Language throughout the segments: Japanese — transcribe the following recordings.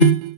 you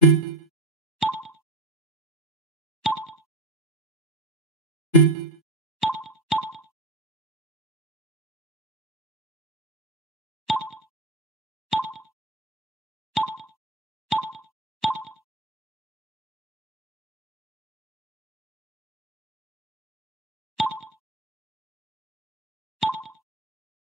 thank you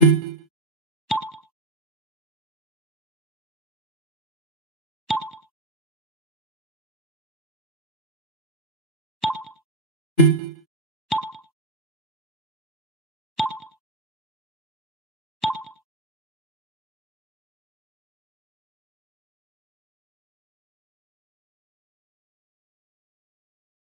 thank you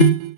thank you